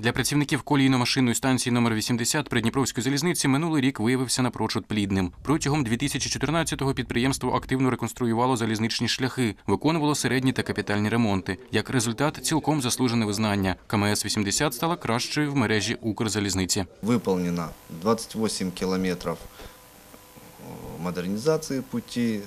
Для працівників колійно-машинної станції номер 80 Придніпровської залізниці минулий рік виявився напрочуд плідним. Протягом 2014-го підприємство активно реконструювало залізничні шляхи, виконувало середні та капітальні ремонти. Як результат, цілком заслужене визнання. КМС 80 стала кращою в мережі Укрзалізниці. Выполнено 28 километров э, модернизации пути,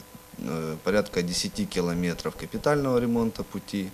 э, порядка 10 километров капитального ремонта пути,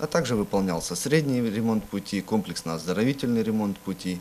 А также выполнялся средний ремонт пути, комплексно-оздоровительный ремонт пути.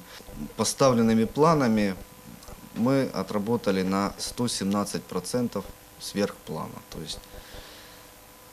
Поставленными планами мы отработали на 117% сверх плана. То есть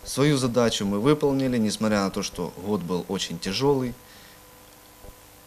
свою задачу мы выполнили, несмотря на то, что год был очень тяжелый,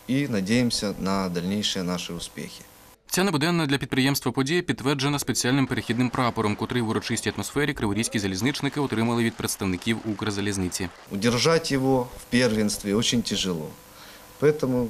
и надеемся на дальнейшие наши успехи. Ця небуденна для підприємства подія підтверджена спеціальним перехідним прапором, котрий в урочистій атмосфері криворізькі залізничники отримали від представників Укрзалізниці. Удержать его в первенстве очень тяжело. Поэтому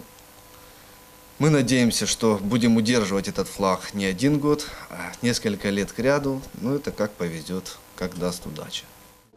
мы надеемся, что будем удерживать этот флаг не один год, а несколько лет к ряду. Но это как повезет, как даст удача.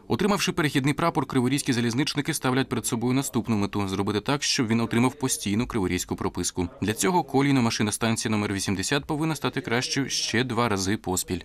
Отримавши перехідний прапор, криворізькі залізничники ставлять перед собою наступну мету зробити так, щоб він отримав постійну криворізьку прописку. Для цього колійна машина станції номер 80 повинна стати кращою ще два рази поспіль.